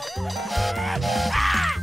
Ah.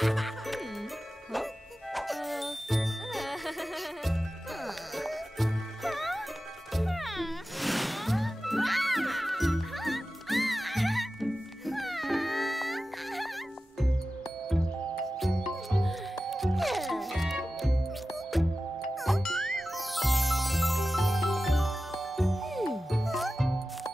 Ha ha ha!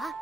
Huh?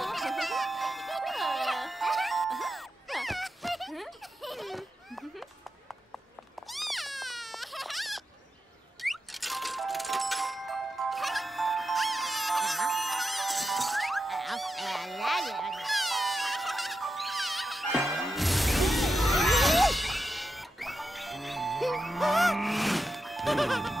Ha ha ha!